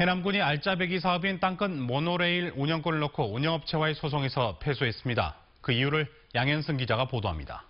해남군이 알짜배기 사업인 땅끝 모노레일 운영권을 놓고 운영업체와의 소송에서 패소했습니다. 그 이유를 양현승 기자가 보도합니다.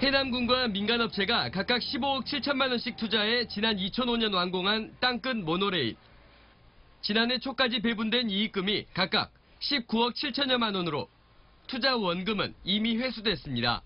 해남군과 민간업체가 각각 15억 7천만 원씩 투자해 지난 2005년 완공한 땅끝 모노레일. 지난해 초까지 배분된 이익금이 각각 19억 7천여만 원으로 투자 원금은 이미 회수됐습니다.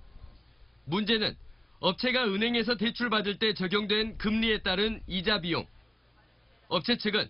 문제는 업체가 은행에서 대출받을 때 적용된 금리에 따른 이자 비용. 업체 측은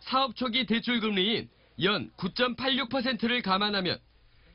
사업 초기 대출 금리인 연 9.86%를 감안하면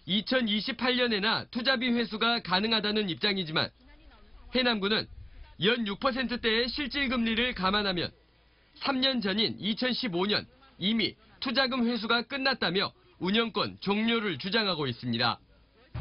2028년에나 투자비 회수가 가능하다는 입장이지만 해남군은 연 6%대의 실질 금리를 감안하면 3년 전인 2015년 이미 투자금 회수가 끝났다며 운영권 종료를 주장하고 있습니다.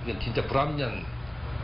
이건 진짜 불합리한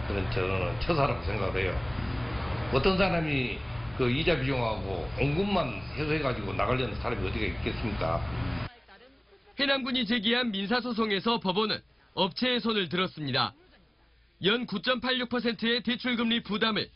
그런 저는 처사라고 생각을 해요. 어떤 사람이 그 이자 비용하고 원금만 해소해가지고 나가려는 사람이 어디가 있겠습니까? 해남군이 제기한 민사소송에서 법원은 업체의 손을 들었습니다. 연 9.86%의 대출금리 부담을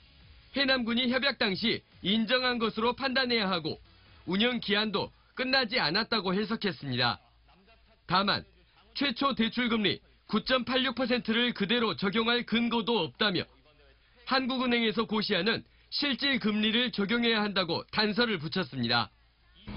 해남군이 협약 당시 인정한 것으로 판단해야 하고 운영 기한도 끝나지 않았다고 해석했습니다. 다만 최초 대출금리 9.86%를 그대로 적용할 근거도 없다며 한국은행에서 고시하는 실질 금리를 적용해야 한다고 단서를 붙였습니다.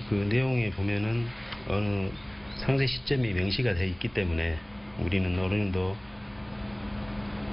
그 내용에 보면은 어느 상세 시점이 명시가 돼 있기 때문에 우리는 어느 정도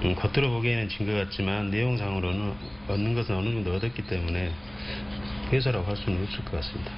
음, 겉으로 보기에는 진 것 같지만 내용상으로는 얻는 것은 어느 정도 얻었기 때문에 회사라고 할 수는 없을 것 같습니다.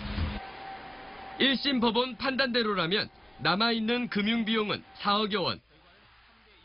1심 법원 판단대로라면 남아있는 금융비용은 4억여 원.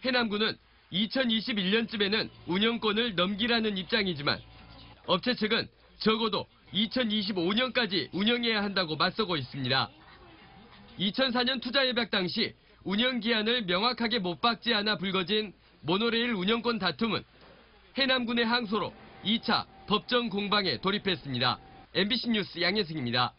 해남군은 2021년쯤에는 운영권을 넘기라는 입장이지만 업체 측은 적어도 2025년까지 운영해야 한다고 맞서고 있습니다. 2004년 투자협약 당시 운영 기한을 명확하게 못 박지 않아 불거진 모노레일 운영권 다툼은 해남군의 항소로 2차 법정 공방에 돌입했습니다. MBC 뉴스 양혜승입니다.